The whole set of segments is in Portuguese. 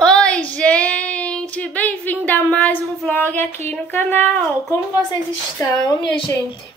Oi, gente! Bem-vinda a mais um vlog aqui no canal. Como vocês estão, minha gente?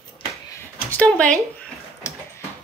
Estão bem?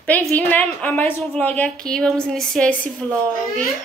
Bem-vindo, né, a mais um vlog aqui. Vamos iniciar esse vlog.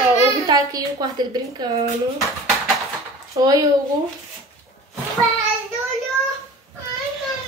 Ó, o Hugo tá aqui no quarto dele brincando. Oi, Hugo.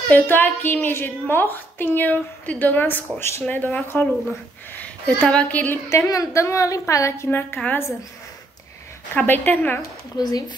Eu tô aqui, minha gente, mortinha de dor nas costas, né? Dor na coluna. Eu tava aqui terminando, dando uma limpada aqui na casa. Acabei de terminar, inclusive.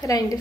Peraí, ainda?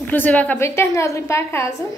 Inclusive, eu acabei de terminar de limpar a casa.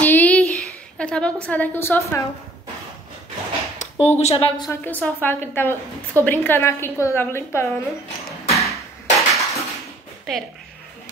E eu tava bagunçada aqui o sofá. O Hugo já bagunçou aqui o sofá, que ele tava, ficou brincando aqui enquanto eu tava limpando. Pera.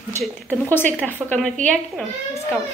Gente, eu não consigo estar focando aqui e aqui não. Mas calma.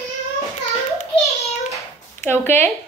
É o quê?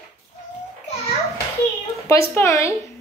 Pois põe.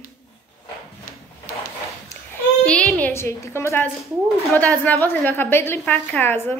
E, minha gente, como eu tava, uh, como eu tava dizendo a vocês, eu acabei de limpar a casa.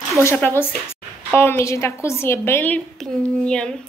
Vou mostrar pra vocês. Ó, minha gente, a cozinha bem limpinha.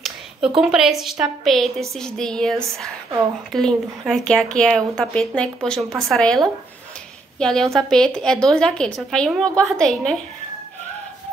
Eu comprei esses tapetes esses dias. Ó, que lindo. Aqui, aqui é o tapete, né, que poxa, uma passarela. E ali é o tapete, é dois daqueles, só que aí um eu guardei, né?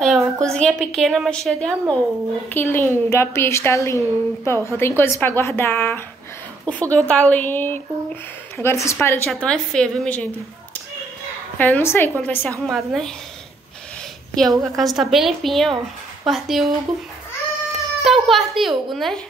É, a cozinha é pequena, mas cheia de amor. Que lindo, a pia está limpa, só tem coisas pra guardar. O fogão tá limpo. Agora essas paredes já estão é feio, viu, minha gente? Eu não sei quando vai ser arrumado, né? E a casa tá bem limpinha, ó. Quarto de Hugo. Tá o quarto de Hugo, né?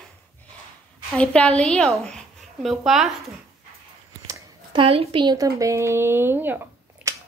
Aí pra ali, ó, meu quarto. Tá limpinho também, ó.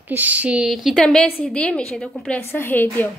Que chique. E também esses dias, minha gente, eu comprei essa rede, ó.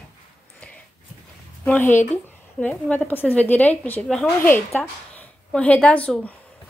Uma rede, né? Não vai dar pra vocês verem direito, minha gente, mas é uma rede, tá? Uma rede azul.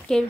Porque,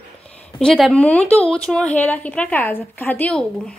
gente, é muito útil uma rede aqui pra casa, por causa de Hugo.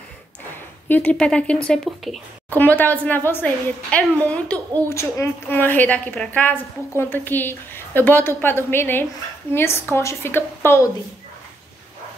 E o tripé tá aqui, não sei porquê. Como eu tava dizendo a vocês, é muito útil um, uma rede aqui pra casa, por conta que eu boto pra dormir, né? E minhas costas ficam podres.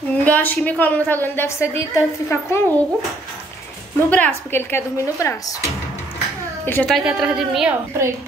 Eu acho que minha coluna tá doendo, deve ser de tanto ficar com o Hugo no braço, porque ele quer dormir no braço. Ele já tá aqui atrás de mim, ó, pra ele.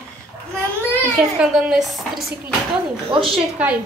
Ele quer ficar andando nesse triciclo todinho. Oxê, caiu.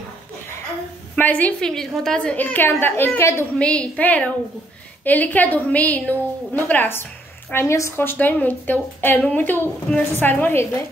Mas enfim, de contar dizendo, ele quer andar, ele quer dormir, pera, Hugo. Ele quer dormir no, no braço. Aí minhas costas doem muito, então é muito necessário uma rede, né?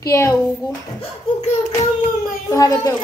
Que é Hugo. O Rabetel,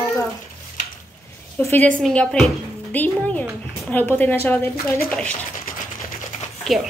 Eu fiz esse mingau pra ele de manhã. Aí eu botei na geladeira e ainda presta. Aqui, ó.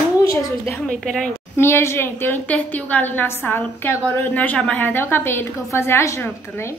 Uh, Jesus, derramei, peraí. Minha gente, eu interti o galho na sala, porque agora eu já amarrei até o cabelo, que eu vou fazer a janta, né?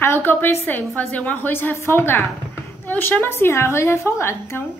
Aí o que eu pensei, vou fazer um arroz refogado. Eu chamo assim, arroz refogado, então...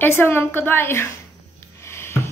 Esse é o nome que eu dou aí.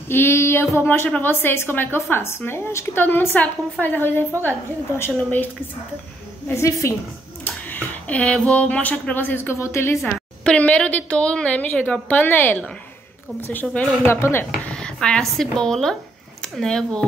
E eu vou mostrar pra vocês como é que eu faço, né? Acho que todo mundo sabe como faz arroz refogado. Eu tô achando meio esquisita. Mas enfim é, vou mostrar aqui pra vocês o que eu vou utilizar. Primeiro de tudo, né, minha gente, uma panela. Como vocês estão vendo, eu vou usar a panela. Aí a cebola, né, eu vou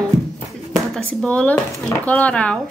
botar a cebola, aí coloral.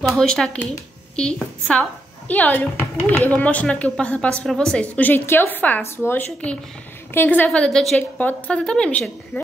O arroz tá aqui. E sal e óleo. Ui, eu vou mostrando aqui o passo a passo pra vocês. O jeito que eu faço. Lógico que quem quiser fazer do outro jeito pode fazer também, minha gente, né?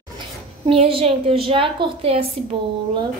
Minha gente, eu já cortei a cebola.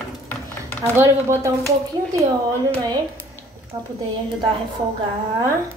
Agora eu vou botar um pouquinho de óleo, né? Pra poder ajudar a refogar.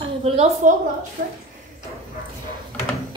Aí eu vou ligar o fogo, lógico, né?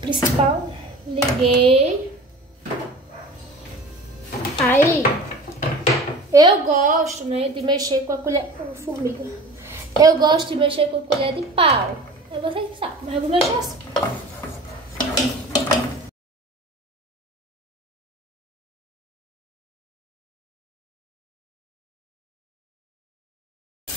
Principal. Liguei. Aí, eu gosto, né, de mexer com a colher... Oh, formiga. Eu gosto de mexer com a colher de pau. É vocês que sabem, mas eu vou mexer assim.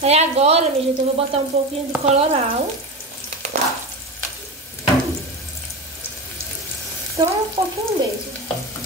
Aí agora, minha gente, eu vou botar um pouquinho de coloral. Então, um pouquinho mesmo.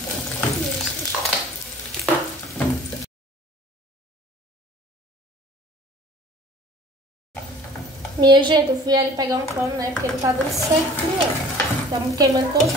Minha gente, eu fui ali pegar um pano, né? Porque ele tá dando certinho, ó. Tá me queimando todo.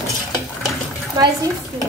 Mas enfim,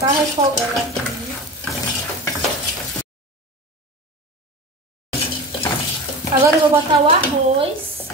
tá refogando aqui. Agora eu vou botar o arroz.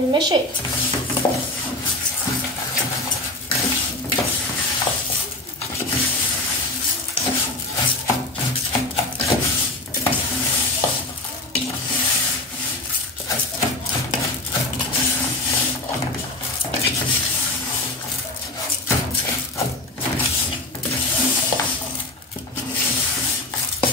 Mexer.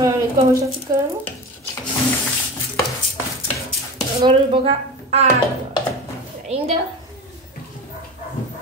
Olha o arroz tá ficando. Agora eu vou colocar água. Ainda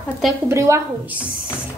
até cobrir o arroz.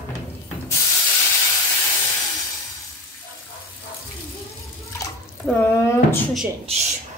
Pronto, gente.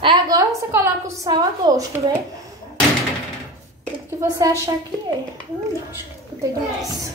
Agora você coloca o sal a gosto, né? O que você achar que é. Hum, acho que botei demais.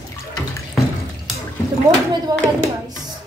Tô muito medo de botar demais.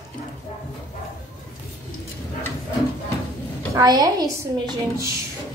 Aí é isso, minha gente.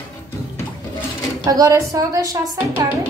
Agora é só deixar secar, né?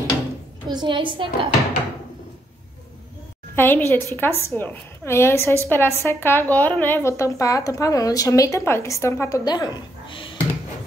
Cozinhar e secar. Aí, minha gente, fica assim, ó. Aí é só esperar secar agora, né? Vou tampar, tampar não, deixa meio tampado, porque se tampar todo derrama.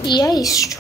E é isso.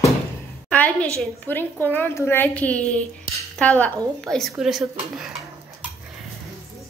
Aí, minha gente, por enquanto, né, que tá lá... Opa, escureceu tudo.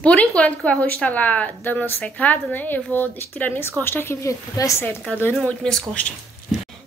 Por enquanto que o arroz tá lá dando uma secada, né, eu vou estirar minhas costas aqui, gente, porque é sério, tá doendo muito minhas costas.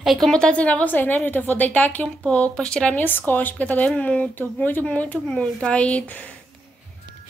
Aí, como eu tô dizendo a vocês, né, gente? Eu vou deitar aqui um pouco pra estirar minhas costas, porque tá doendo muito, muito, muito, muito. Aí,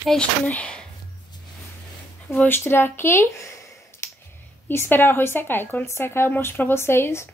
é isso, né? Vou estirar aqui e esperar o arroz secar. E quando secar, eu mostro pra vocês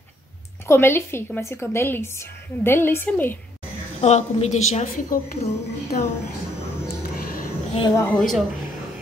como ele fica. Mas fica uma delícia. Uma delícia mesmo. Ó, a comida já ficou pronta, ó. É, o arroz, ó.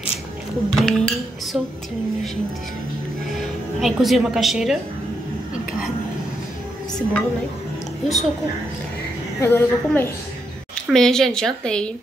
Ficou bem soltinho, gente. Aí, cozinhei uma caixeira e carne cebola, né? E o suco. Agora eu vou comer. Minha gente, jantei.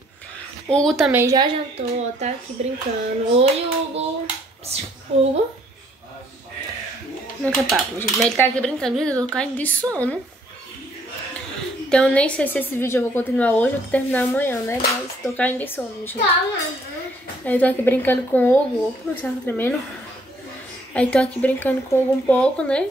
O Hugo também já jantou, tá aqui brincando. Oi, Hugo. Hugo. Não quer papo, gente. Ele tá aqui brincando. Gente, eu tô caindo de sono. Então, nem sei se esse vídeo eu vou continuar hoje ou vou terminar amanhã, né? Mas tô caindo de sono, gente. Aí eu tô aqui brincando com o Hugo. Opa, será que tremendo? Aí tô aqui brincando com o Hugo um pouco, né?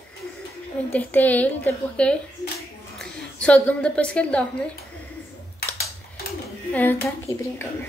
Vou interter ele, até porque só durmo depois que ele dorme, né? Ela tá aqui brincando.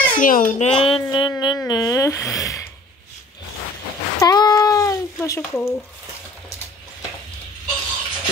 Assim, ó. Nananana. Ai, machucou.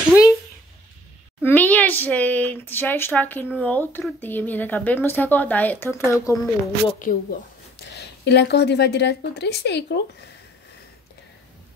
Ui. Minha gente, já estou aqui no outro dia, menina. Acabamos de acordar, tanto eu como o Hugo o Hugo. Ele acorda e vai direto pro triciclo.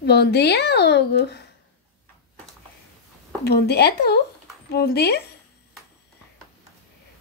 Bom dia, Hugo. Bom dia, é tu. Bom dia.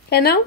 Quer não?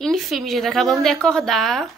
Enfim, gente, acabamos de acordar.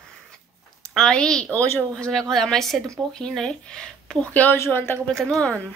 Aí, hoje eu resolvi acordar mais cedo um pouquinho, né? Porque hoje o ano tá completando um ano.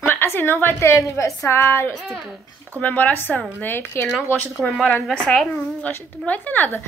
Mas, assim, não vai ter aniversário, tipo, comemoração, né? Porque ele não gosta de comemorar aniversário, não, gosta, não vai ter nada.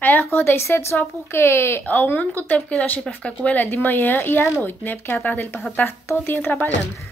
Aí eu acordei cedo só porque o único tempo que eu achei pra ficar com ele é de manhã e à noite, né? Porque a tarde ele passa a tarde todinha trabalhando.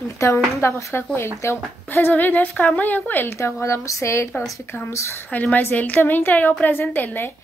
Então não dá pra ficar com ele. Então resolvi né, ficar amanhã com ele. Então acordamos cedo pra nós ficarmos ali mais ele. Também entregou o presente dele, né?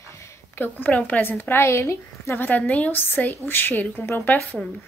Porque eu comprei um presente pra ele. Na verdade nem eu sei o cheiro. Eu comprei um perfume.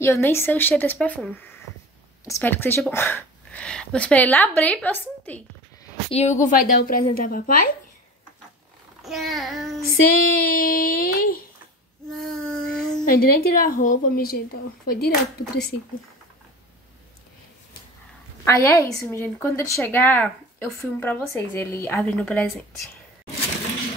E eu nem sei o cheiro desse perfume. Espero que seja bom. Vou esperar ele abrir pra eu sentir. E o Hugo vai dar o presente a papai? Não. Sim! Não. Ainda nem tirou a roupa, minha gente. Foi direto pro triciclo. Aí é isso, minha gente. Quando ele chegar, eu filmo pra vocês ele abrindo o presente.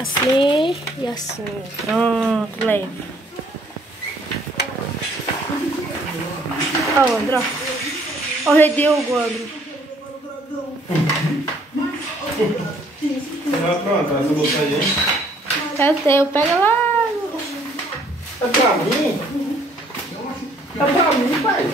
Assim e assim. Pronto, leve. Ó, o André. ó. Olha de Hugo, André. Tá pronto, essa botadinha. É teu, pega lá. É pra mim? É pra mim, pai.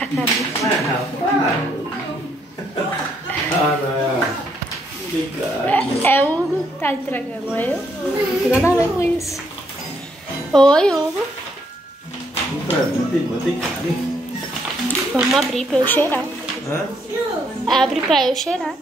É. Ah, não. Obrigado. É o Hugo que tá entregando, é eu? Não tem nada a ver com isso. Oi, Hugo. Vamos abrir pra eu cheirar. Hã? Abre pra eu cheirar.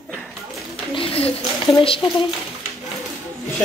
Também cheirei. Aqui.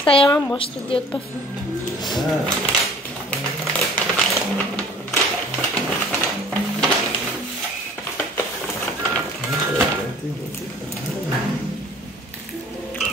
Essa aí é uma amostra de outro perfume. Quasar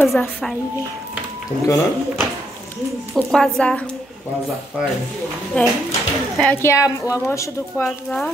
Five. Como que é o nome? O Quasar. Quasar Fire. É. É aqui a, o amostra do Quasar.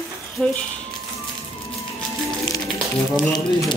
Não vamos abrir já.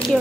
Aqui, ó.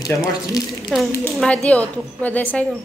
Aqui é a mostra? É, mas de outro. É desse aí não.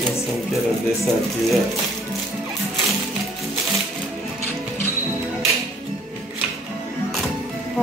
Noção que era desse aqui, ó.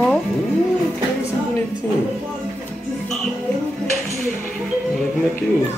Ó. Hum, que isso bonitinho. Olha como é que usa.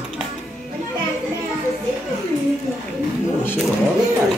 Não, nada, pai.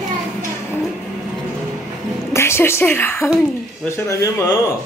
Deixa eu cheirar, menino. Vai cheirar minha mão, ó.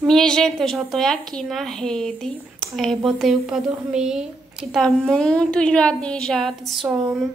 Minha gente, eu já tô aqui na rede. É, botei o pra dormir, que tá muito enjoadinho já de sono.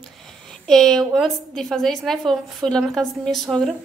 Eu, antes de fazer isso, né, fui, fui lá na casa da minha sogra.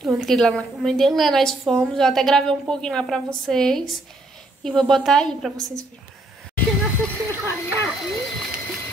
Que lá na mãe dele, né, nós fomos. Eu até gravei um pouquinho lá pra vocês. E vou botar aí pra vocês verem.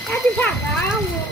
É devagar, amor.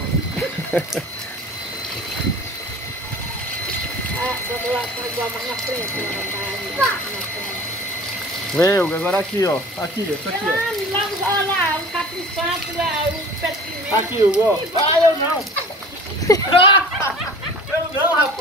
Veio, agora aqui, ó. Aqui, isso aqui, ó. Ah, lá, olha lá, o caprichante, lá, o pé de pimenta. Aqui, Hugo, ó. Ah, eu não.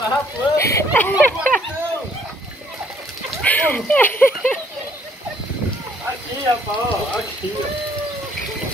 Não. Aqui, rapaz, ó. Aqui, ó.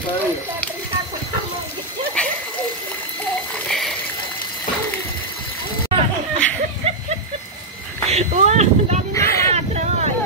Aí. Olha.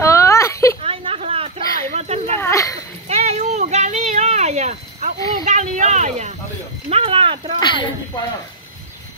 Oi! Ai, nas latras, olha. Botando na... Ei, Hugo, ali, olha. Hugo, ali, olha. Ó. Nas latras, olha.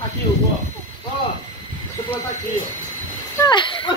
Aqui, ó. Ó. Ó, você planta aqui, ó.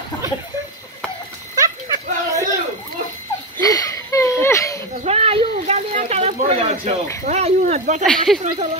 Vai, ali naquela Molhado, planta. ó. Vai, Hugo, bota na planta lá.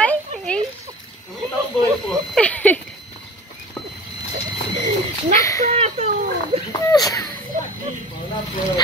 Oi! Eu vou dar um banho, pô. Na planta. Aqui, pô, na planta.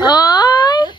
Oi!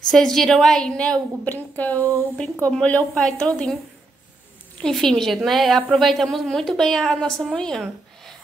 Vocês viram aí, né? O Hugo brincou, brincou, molhou o pai todinho. Enfim, gente, né? Aproveitamos muito bem a nossa manhã.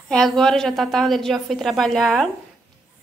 Aí agora já tá tarde, ele já foi trabalhar.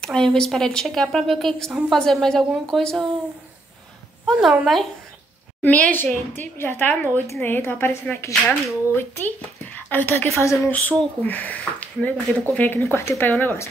Aí eu vou esperar ele chegar pra ver o que que vamos fazer mais alguma coisa ou, ou não, né? Minha gente, já tá à noite, né? Tô aparecendo aqui já à noite. Aí eu tô aqui fazendo um suco. Né? Aqui no, vem aqui no quartinho pegar o negócio.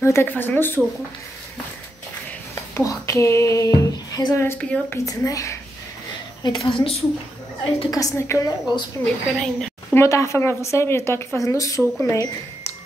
Eu tô aqui fazendo um suco. Porque resolvemos pedir uma pizza, né? Aí tô fazendo suco. Tô caçando aqui um negócio primeiro, pera ainda. Como eu tava falando a você, eu tô aqui fazendo suco, né?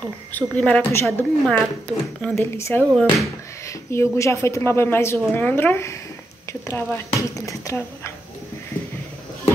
Ó, suco de maracujá do mato. É uma delícia, eu amo. E o Hugo já foi tomar banho mais o Andro. Deixa eu travar aqui, tentar travar.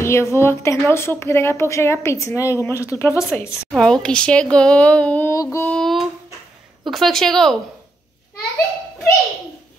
E eu vou terminar o suco, porque daqui a pouco chega a pizza, né? Eu vou mostrar tudo pra vocês. Ó, o que chegou, Hugo. O que foi que chegou?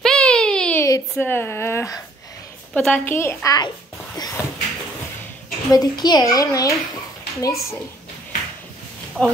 Pizza! Vou botar aqui. Ai. Ver de que é, né? Nem sei. Oh!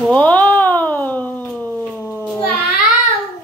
Uau!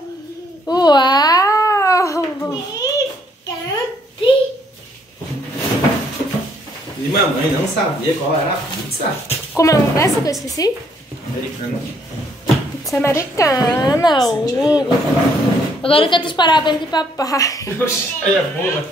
Uau! E mamãe não sabia qual era a pizza Como é o nome dessa que eu esqueci? americana. Pizza americana, Hugo. Agora canta os parabéns de papai. Oxi, aí é boa.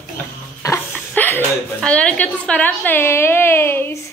Agora canta os parabéns.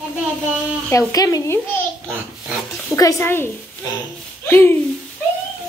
É bebê. É o que, menino? O que é isso aí?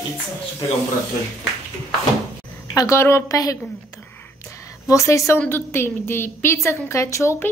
Pizza. Deixa eu pegar um prato aí. Agora uma pergunta. Vocês são do time de pizza com ketchup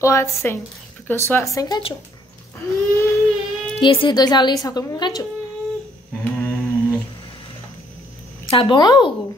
ou a sem? Porque eu sou a sem ketchup. E esses dois ali só comem com ketchup. Hum. Tá bom, Hugo?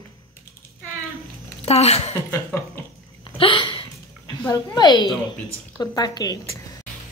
Tá. Bora comer. Toma pizza. Quando tá quente.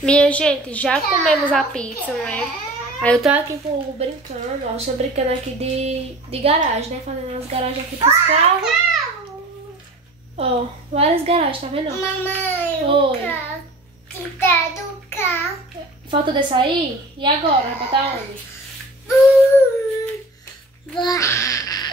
Minha gente, já comemos a pizza, né? Aí eu tô aqui com o Hugo brincando, ó. Estou brincando aqui de, de garagem, né? Fazendo as garagens aqui pros carros. Ó, várias garagens, tá vendo? Mamãe, Oi. o carro. Tá do carro. Falta desse aí? E agora? Vai botar onde?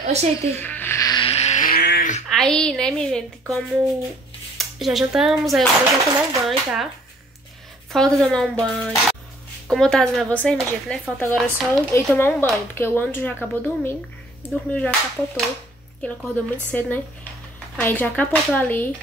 Oxente. Aí, né, minha gente, como já jantamos, aí eu vou tomar um banho, tá? Falta tomar um banho. Como eu tava dizendo a vocês, minha gente, né? Falta agora só eu ir tomar um banho, porque o Andro já acabou dormindo. Dormiu, já capotou. Ele acordou muito cedo, né? Aí já capotou ali.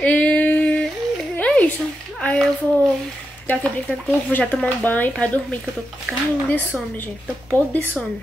E é isso. Aí eu vou dar aqui brincando com vou já tomar um banho pra dormir, que eu tô caindo de sono, gente. Tô podre de sono.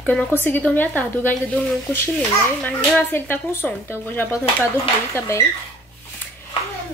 Porque eu não consegui dormir à tarde. O ainda dormiu um cochilinho, né? Mas mesmo assim ele tá com sono. Então eu vou já botar ele pra dormir também.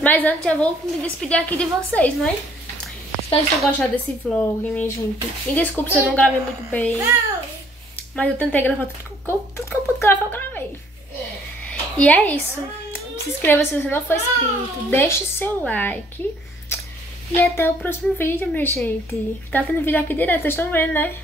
Mas antes eu vou me despedir aqui de vocês, não é? Espero que tenham gostado desse vlog, minha gente. Me desculpe se eu não gravei muito bem. Mas eu tentei gravar tudo que eu, tudo que eu pude gravar, eu gravei. E é isso. Se inscreva se você não for inscrito. Deixe seu like. E até o próximo vídeo, minha gente. Tá tendo vídeo aqui direto, vocês estão vendo, né?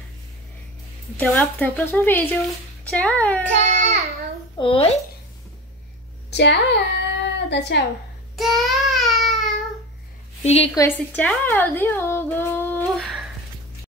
Então até o próximo vídeo. Tchau. Tchau. Oi? Tchau. Dá tchau. Tchau. Fiquem com esse tchau, Diogo.